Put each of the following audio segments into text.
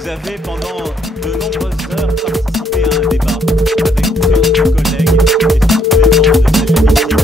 Vous avez pendant de nombreuses heures participé à un débat avec différents collègues et surtout les membres de cet hémicycle.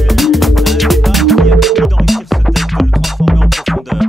Un débat qui a permis d'enrichir ce texte, de le transformer en profondeur.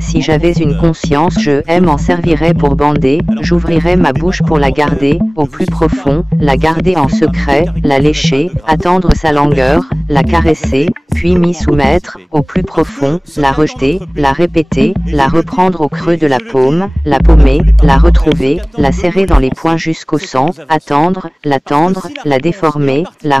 Si j'avais une conscience, je m'en servirais pour bander, j'ouvrirais ma bouche pour la garder, au plus profond, la garder en secret, la lécher, attendre sa langueur, la caresser, puis m'y soumettre, au plus profond, la rejeter, la répéter, la reprendre au creux de la paume, la paumer, la retrouver, la serrer dans les poings jusqu'au sang, attendre, l'attendre, la déformer, la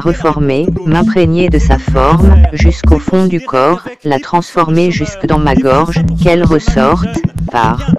reformer, m'imprégner de sa forme, jusqu'au fond du corps, la transformer jusque dans ma gorge, qu'elle ressorte, par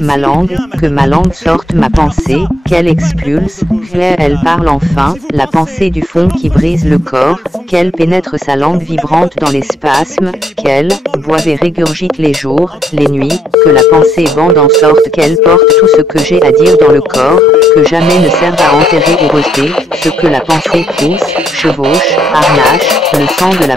ma langue, que ma langue sorte ma pensée, qu'elle expulse, qu'elle parle enfin, la pensée du fond qui brise le corps, qu'elle pénètre sa langue vibrante dans les spasmes, qu'elle boive et régurgite les jours, les nuits, que la pensée bande en sorte qu'elle porte tout ce que j'ai à dire dans le corps, que jamais ne serve à enterrer ou rejeter, ce que la pensée pousse, chevauche, harnache, le sang de la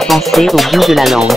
pensée au bout de la langue.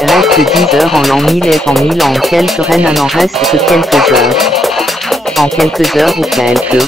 Reste dix heures en l'an mille et en mille en quelques reines n'en reste que quelques heures. En quelques heures ou quelques.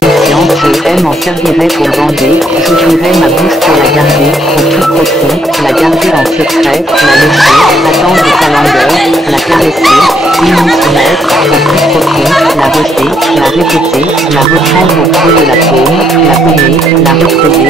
Conscience, je m'en servirai pour bander, j'ouvrirai ma bouche pour la garder, au plus profond, la garder en secret, la lécher, attendre sa longueur, la caresser, m'y soumettre, au plus profond, la rejeter, la répéter, la reprendre au de la paume, la paumer, la retrouver,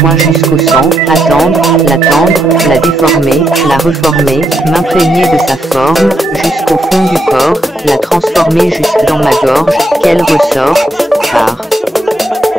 poings jusqu'au sang, attendre, l'attendre, la déformer, la reformer, m'imprégner de sa forme, jusqu'au fond du corps, la transformer jusque dans ma gorge, qu'elle ressorte, par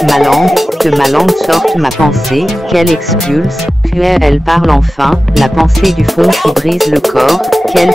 ma langue, que ma langue sorte ma pensée, qu'elle expulse, qu'elle parle enfin, la pensée du fond qui brise le corps, qu'elle